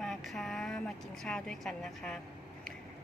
มาค่ะ มากินข้าวด้วยกันนะคะ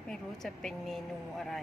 ไม่รู้จะเป็นเมนูอะไร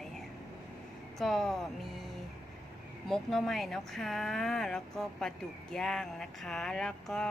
ก็มีมกหน่อไม้นะคะ แล้วก็ปลาดุกย่างนะคะ แล้วก็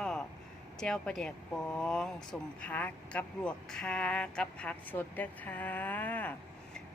เจลปลาแดกบองสมพักกับลวกคากับผักสดด้วยค่ะ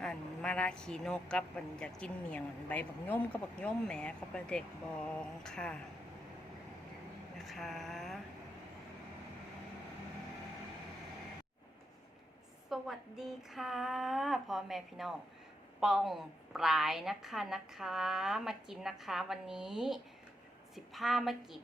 อันมาราขีนกกับอันอยากกินเมียงอันใบบักย่มกับบักย่มแหมกับปลาแดกบองค่ะ นะคะ ส วัสดีค่ะพ่อแม่พี่น้องป้องปลายนะคะนะคะ มากินนะคะวันนี้สิบห้ามากิน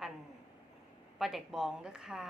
อันปลาเด็กบองด้วยค่ะ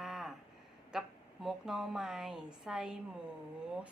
กับมกน่อไม้ไส้หมู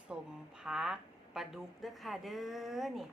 สมพักปลาดุกด้วยค่ะเด้อนี่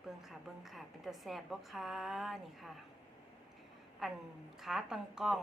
เบิ้งค่ะเบิ้งค่ะ เป็นตะแซบบ่ค่ะนี่ค่ะ อันขาตังกล้อง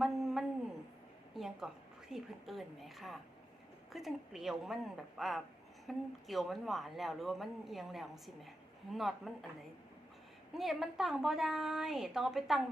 มันมัน ก่อนที่เพิ่นเอิญไหมค่ะ คือจังเกลียวมันแบบว่ามันเกลียวมันหวานแล้วหรือว่ามันเอียงแล้วสิแม่น็อตมันอันไหนเนี่ยมันตั้งบ่ได้ต้องเอาไปตั้ง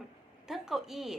ทั้งเก้าอี้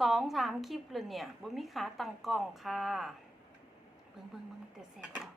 สองสามคลิปเลยเนี่ยบ่มีขาตั้งกล้องค่ะเบิ่งเบิ่งเบิ่งแต่แสบอะ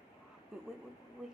อุ้ยอุ้ยอุ้ยอุ้ย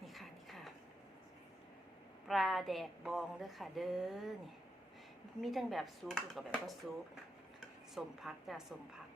นี่ค่ะนี่ค่ะปลาแดกบองเด้อค่ะเด้อนี่มีทั้งแบบซุปแล้วก็แบบบ่ซุปสมพักจ้ะสมพัก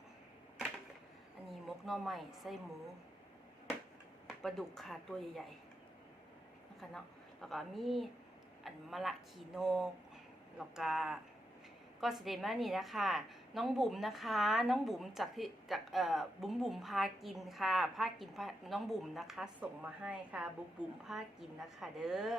หน่อไม้ไส้หมูปลาดุกค่ะตัวใหญ่ๆนะคะเนาะแล้วก็มีอันมะละขีโนกแล้วก็ก็สเดมานี่นะคะ น้องบุ๋มนะคะ น้องบุ๋มจากที่จากเอ่อบุ๋มบุ๋มพากินค่ะพากินพาน้องบุ๋มนะคะ ส่งมาให้ค่ะ บุ๋มบุ๋มพากินนะคะ เด้อ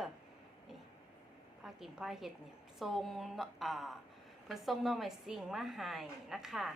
นี่ผ้ากินผ้าเห็ดเนี่ยทรงเอ่าเพิ่นส่งหน้องไม้สิ่งมาให้นะคะ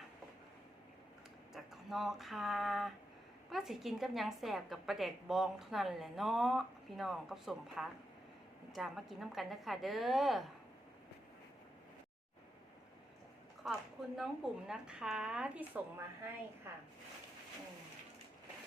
จากนอกค่ะก็สิกินกับยังแสบกับปลาแดกบองเท่านั้นแหละเนาะพี่น้องกับสมพักจะมากินน้ำกันนะคะเด้อขอบคุณน้องบุ๋มนะคะที่ส่งมาให้ค่ะ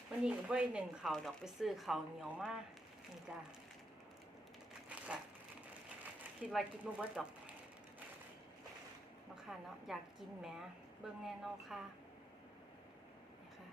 อันนี้ก็บ่ได้หนึ่งเขาดอกไปซื้อเขาเหนียวมากนี่จ้ากะคิดว่ากินบ่เบิดดอกเนาะค่ะเนาะอยากกินแหมเบิ่งแน่นอนค่ะนี่ค่ะ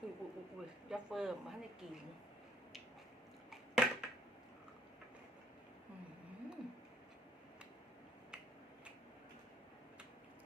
อุ้ยอุ้ยอุ้ยอุ้ยอย่าเฟิร์มมาให้กิน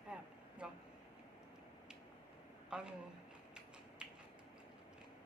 แซ่บเนาะอัน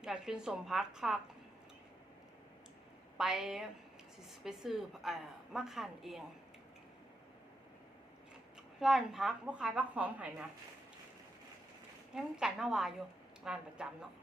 อยากกินสมพักคัก ไปไปซื้ออ่อมาขันเอง ร้านพักบ่ขายพักหอมไห่นะให้มันกันนาวาอยู่ ร้านประจำเนาะ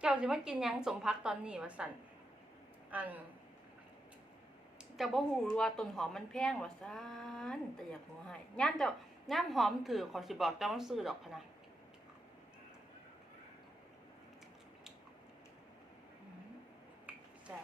เจ้าสิมากินยังสมพักตอนนี้วะสันอันเจ้าบ่ฮู้ว่าต้นหอมมันแพงวะสันแต่อยากฮู้ให้ย่ามเจ้าย่ามหอมถือขอสิบอกเจ้ามันซื้อดอกพะนะแซ่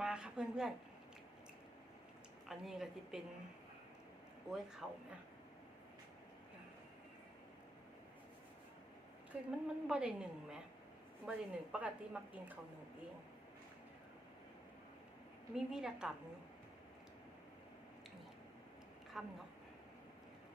มาค่ะเพื่อนๆ อันนี้ก็จะเป็น โอ้ยเขานะ คือมันมันบ่ได้หนึ่งไหมบ่ได้หนึ่งปกติมากินเขาวหนึ่งเอง มีวิรกรรมนี่ค่ำเนาะ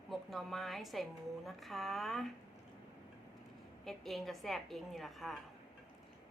หมกหน่อไม้ใส่หมูนะคะเฮ็ดเองกับแซบเองนี่แหละค่ะ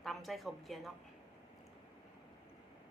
ตำใส่ข้าวเบียร์เนาะ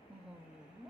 อื้อหือใบ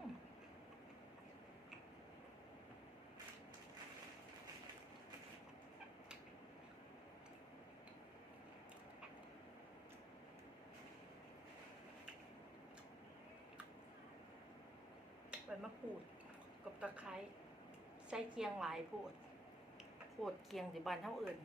มะกรูดกับตะไคร้ใส่เคียงหลายโพดโพดเคียงสิบานเท่าอื่น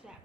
แซ่บ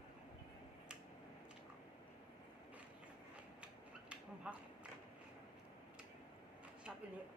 มันพักซับไปเลย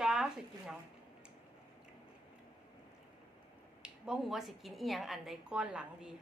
จ้าสิกินยังบ่หัวาสิกินอีหยังอันใดก้อนหลังดี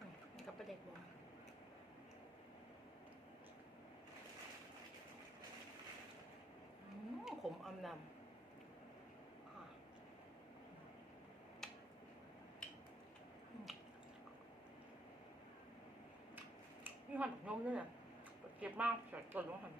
อืมแล้วก็ประเด็กบัวำดำค่ะอืมนี่ หันนมด้วยเนี่ยเก็บมากจอดจนว่าหัน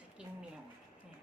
จะกินเมียงเนี่ย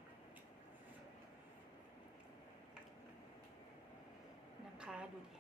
นะคะดูดิ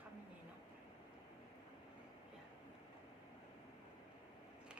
ข้ามยังไงเนาะเนี่ย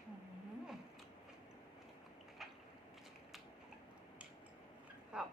อืมครับ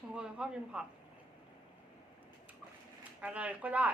บาง คนชอบกินผัก อะไรก็ได้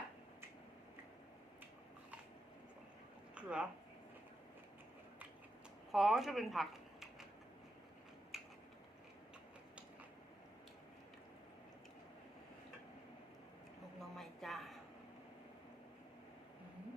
เขือขอจะเป็นผัก ลูกหน้องไม้จ้าอืม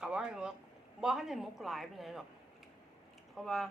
กะว่าอยู่ว่าบ่ให้ในมุกหลายไปไหนใดหรอกเพ ราะว่า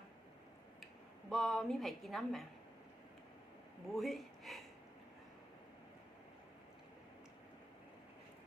บอมีไผกินน้ำแหมบุ้ย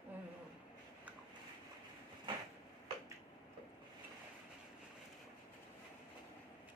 อืม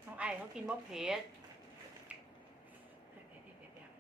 น้องไอเขากินบ่เผ็ดเผ็ดเผ็ดเผ็ดเผ็ดเผ็ด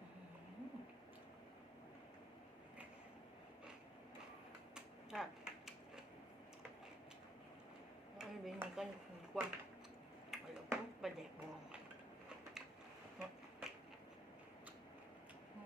อื้อหือแบบ Ay, bên mình cân quăng Rồi nó cũng bà đẹp bò Đó. Ừ.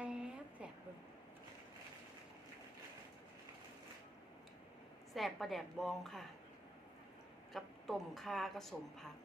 Xẹp xẹp luôn แสบประแดดบองค่ะ กับต้มข่ากระสมผัก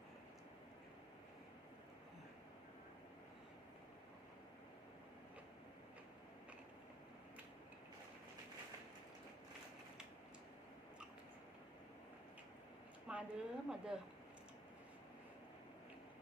มาเด้อมาเด้อ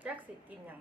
จักสิกินอย่าง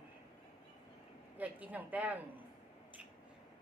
อยากกินอย่างแต้ม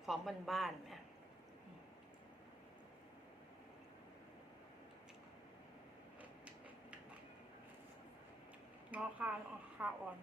ของบ้านๆไหมงอคาออคาอ่อน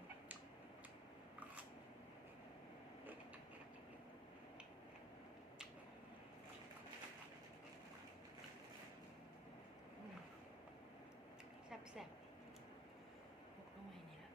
แซ่บแซ่บพวกน้องใหม่นี่ละ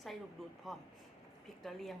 ใส่ลูกดูดพร้อม พริกกะเลียง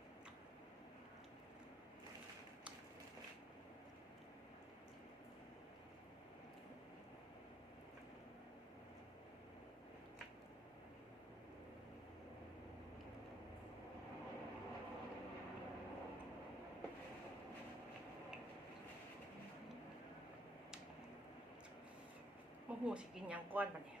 มะหูสิกินหยังก้อนปะเนี่ย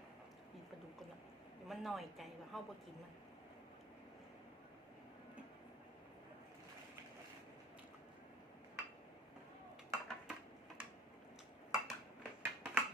กินปลาดุกกันละเดี๋ยวมันหน่อยใจว่าเฮาบ่กินมัน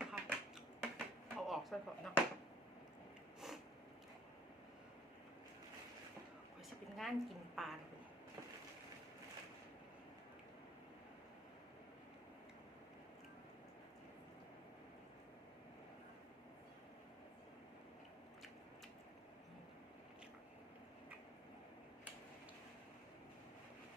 นะคะเอาออกซะก่อนเนาะขอสิเป็นงานกินปลาเนาะบัดนี้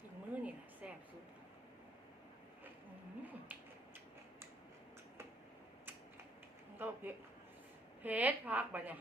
กินมื้อนี่แหละแซ่บสุดอืมมันก็ เพชรพักไปเนี่ย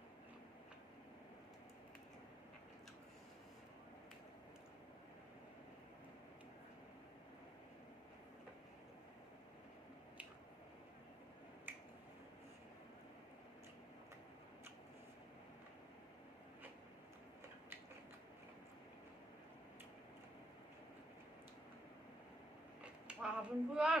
ว้าวเพื่อน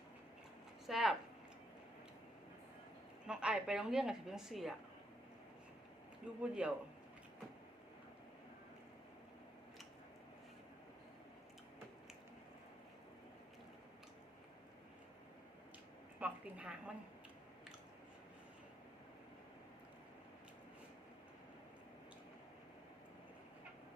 ๆแซ่บน้องไอไปโรงเรียนกับสิเป็นเสียอยู่ผู้เดียว หมักกินหางมัน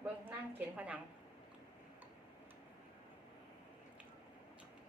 เบิ่งนั่งเขียนผนัง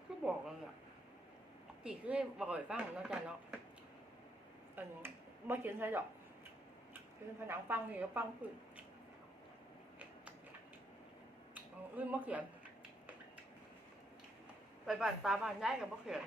ก็บอกกันแหละจีเคือบอกให้ฟังเนาะจ้ะเนาะอันนี้บ่เขียนใช่ดอกเขียนผนังฟังนี่ก็ฟังขึ้นอันอื่นบ่เขียน ไปบ้านตาบ้านย้ายกับบ่เขียน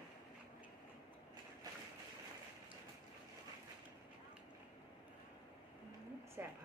แซ่บค่ะ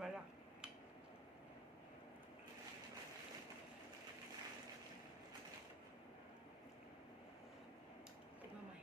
ติดมาใหม่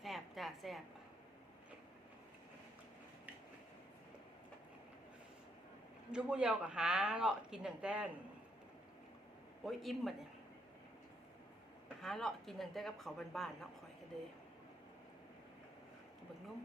แซ่บจ้ะแซ่บ ยูผู้เดียวกับหาเลาะกินหนังแต่นโอ้ยอิ่มบัดเนี่ยหาเลาะกินหนังแต่กับเขาบ้านๆเนาะข่อยก็เลยบนนุ่ม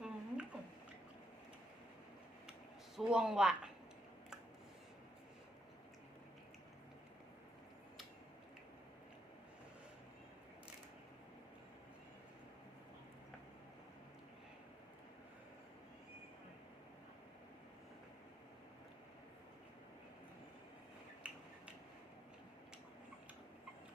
อืมสวงว่ะ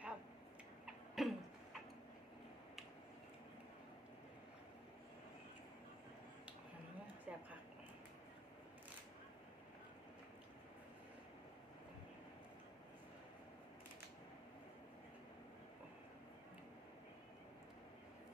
ครับ อืมแซ่บค่ะ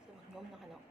ส มักนมเนาะค่ะเนาะ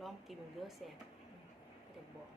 ลองกินมันเยอะแสบเด็กบอก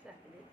แซ่บไปเลย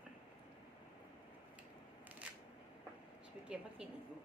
จะไปเก็บ มากินอีกอยู่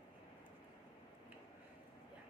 อย่าง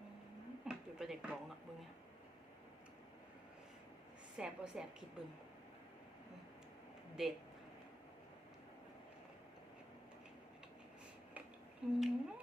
อืมจุดประเด็กบอกเนาะมึงเนี่ยแสบบ่แสบคิดเบึงอืมเด็ด อืม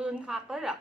ซึนคักเลยอะ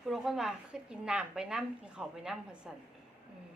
คุณลงคนมาคือกินน้ำไปน้ำกินข้าไปน้ำพัสันอืม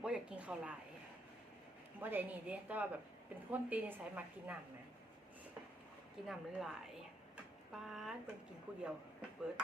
ว่าอยากกินข้าวหลายว่าได้นี่เด้แต่ว่าแบบเป็นคนตีนิสัยมากินน้ำนะกินน้ำหลายๆ ป้าเป็นกินผู้เดียว เบิร์ด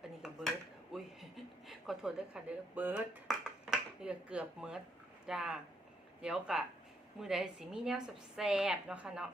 อันนี้ก็เบิร์ดอุ้ยขอโทษด้วยค่ะเด้อเบิร์ดนี่ก็เกือบเมิร์ดจ้าเดี๋ยวกะมือใดสิมีแนวแซ่บๆเนาะค่ะเนาะ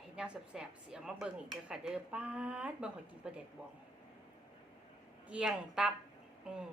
เห็นแนวแซ่บๆเสียมาเบิ่งอีกเด้อค่ะ เด้อป้าดเบิ่งขอกินปลาเด็ดบองเกียงตับ อืม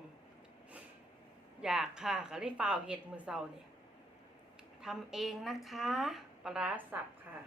อยากค่ะก็เลยเปล่าวเห็ดมือเซาเนี่ยทำเองนะคะ ปลาร้าสับค่ะ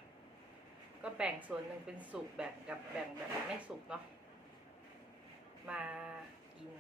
แบ่งส่วนหนึ่งเป็นสุกแบบกับแบ่งแบบไม่สุกเนาะมากิน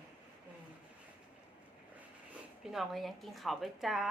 พี่น้องเลยยังกินข้าวไปจ้า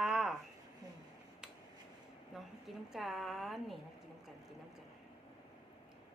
เนาะกินน้ำกันนี่นะกินน้ำกันกินน้ำกัน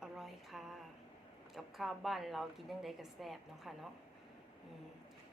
อร่อยค่ะ กับข้าวบ้านเรากินยังไงก็แซ่บเนาะค่ะเนาะ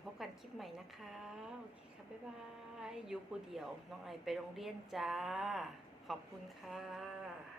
พบกันคลิปใหม่นะคะโอเคค่ะบ๊ายบายอยู่ผู้เดียว น้องไอไปโรงเรียนจ้า ขอบคุณค่ะ